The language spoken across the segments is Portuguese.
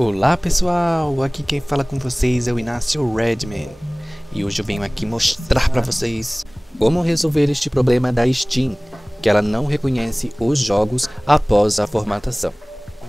Olá pessoal, aqui quem fala com vocês é o Inácio Redman e hoje eu venho aqui mostrar para vocês como resolver este problema da Steam, que ela não reconhece os jogos após a formatação.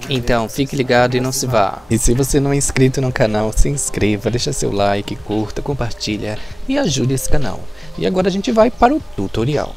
Então fique ligado e não se vá. E se você não é inscrito no canal, se inscreva, deixa seu like, curta, compartilha e ajude esse canal. E agora a gente vai para o tutorial.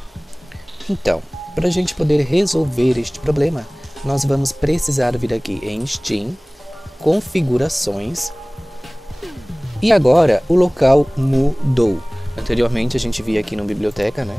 Então, para a gente poder resolver este problema, nós vamos precisar vir aqui em Steam configurações. E agora o local mudou. Anteriormente a gente via aqui no biblioteca, né?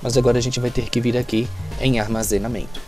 Mas agora a gente vai ter que vir aqui em armazenamento.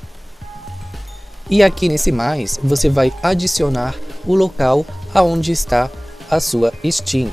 E aqui nesse mais, você vai adicionar o local aonde está a sua Steam.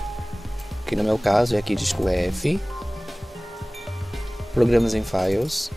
Que no meu caso é aqui disco F, programas em files,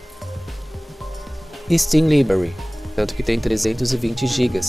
Steam Library, tanto que tem 320 GB,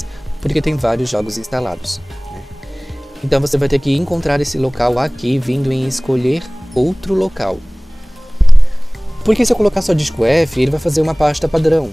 porque tem vários jogos instalados. Né? Então você vai ter que encontrar esse local aqui, vindo em escolher outro local. Porque se eu colocar só disco F, ele vai fazer uma pasta padrão.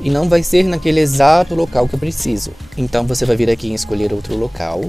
E não vai ser naquele exato local que eu preciso. Então você vai vir aqui em escolher outro local,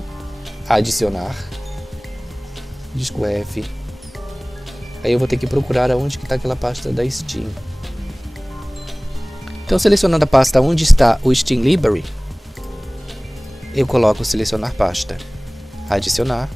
adicionar, disco F. Aí eu vou ter que procurar aonde que está aquela pasta da Steam. Então selecionando a pasta onde está o Steam Library, eu coloco selecionar pasta, adicionar.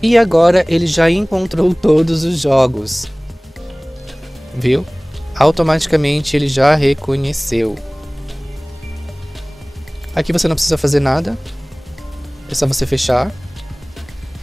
E agora ele já encontrou todos os jogos. Viu? Automaticamente ele já reconheceu. Aqui você não precisa fazer nada. É só você fechar.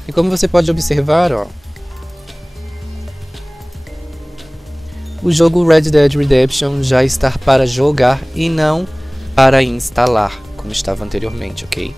E como você pode observar, ó, o jogo Red Dead Redemption já está para jogar e não para instalar como estava anteriormente, ok?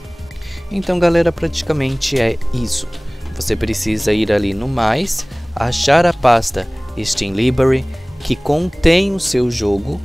Então, galera, praticamente é isso. Você precisa ir ali no mais, achar a pasta Steam Library que contém o seu jogo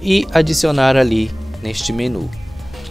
e adicionar ali neste menu.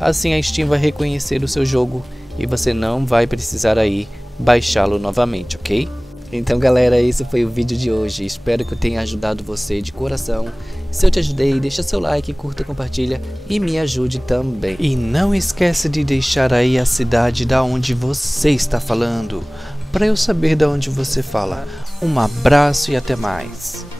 Assim a Steam vai reconhecer o seu jogo e você não vai precisar aí baixá-lo novamente, ok? Então galera, esse foi o vídeo de hoje, espero que eu tenha ajudado você de coração. Se eu te ajudei, deixa seu like, curta, compartilha e me ajude também. E não esquece de deixar aí a cidade da onde você está falando, para eu saber da onde você fala. Um abraço e até mais.